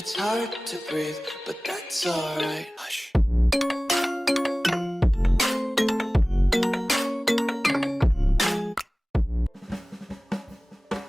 It's hard to breathe, but that's alright. Hush.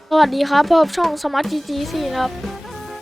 สวัสดีครับพบช่องสมาร์ทจีจีซีนะครับ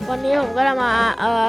วันนี้ผมก็จะมาเอ่อ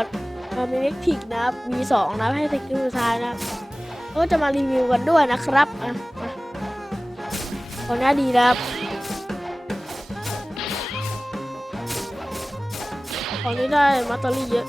มามีเล็กพิกนะครับ V2 นะครับให้สกิลสุดท้ายนะครับก็จะมารีวิวกันด้วยนะครับอะมาตอนนี้ดีนะครับ ตอนนี้ได้มาตอรี่เยอะ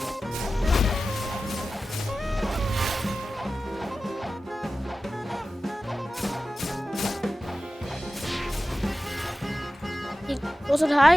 อีกตัวสุดท้าย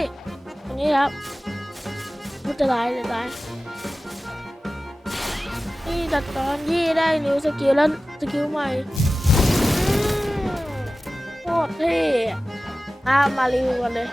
อันนี้ครับมันจะตายจะตายนี่จัดตอนที่ได้นิวสกิลแล้วสกิลใหม่โคตรเท่อะมารีวิวกันเลย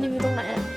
รีวิวตรงไหนอะ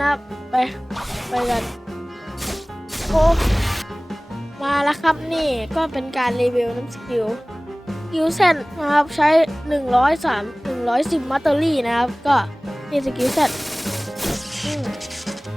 นะครับไปไปกันโอ้มาแล้วครับนี่ก็เป็นการรีวิวน้ำสกิลสกิลเซนนะครับใช้ 103 110 มัตเตอรี่นะครับ ก็นี่สกิลเซน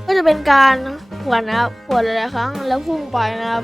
ก็จะเป็นการขวนนะครับขวนหลายครั้งแล้วพุ่งไปนะครับ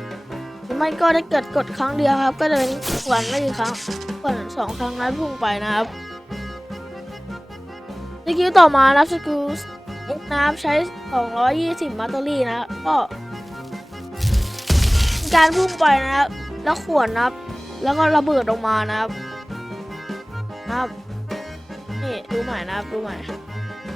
หรือไม่ก็ได้เกิดกดครั้งเดียวครับ ก็จะเป็นขวนไม่กี่ครั้งขวนสองครั้งนั้นพุ่งไปนะครับสกิลต่อมานะครับสกิล นะครับใช้ 220 มัตเตอรี่นะก็การพุ่งไปนะครับ แล้วขวนนะครับ แล้วก็ระเบิดออกมานะครับครับนี่ดูใหม่นะครับดูใหม่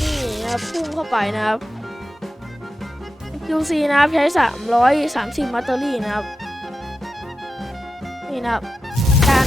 นี่นะครับพุ่งเข้าไปนะครับ QC นะครับใช้ 330 มัตเตอรี่นะครับ นี่นะครับการ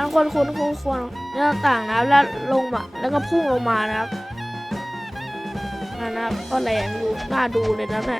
การคนคนคนคนหน้าต่างนะแล้วลงมาแล้วก็พุ่งลงมานะครับนะครับก็แรงดูน่าดูเลยนะเนี่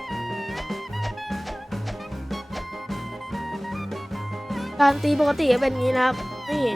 การตีปกติก็เป็นนี้นะครับ นี่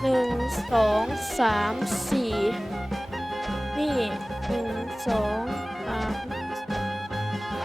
หนึ่งสองสามสี่นี่หนึ่งสองสาม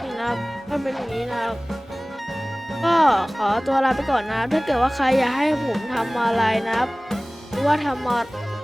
นี่นะครับก็เป็นอย่างนี้นะครับ ก็ขอตัวลาไปก่อนนะ ถ้าเกิดว่าใครอยากให้ผมทำอะไรนะครับหรือว่าทำมา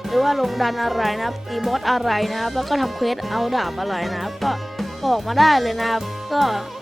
หรือว่าลงดันอะไรนะครับตีบอสอะไรนะครับแล้วก็ทำเควสเอาดาบอะไรนะครับก็บอกมาได้เลยนะครับ ก็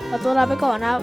ขอตัวลาไปก่อนนะครับ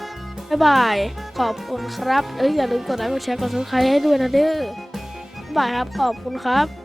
บ๊ายบาย ขอบคุณครับ เอ้ยอย่าลืมกดไลค์กดแชร์กดซับสไครต์ให้ด้วยนะเด้อบ๊ายบายครับ ขอบคุณครับ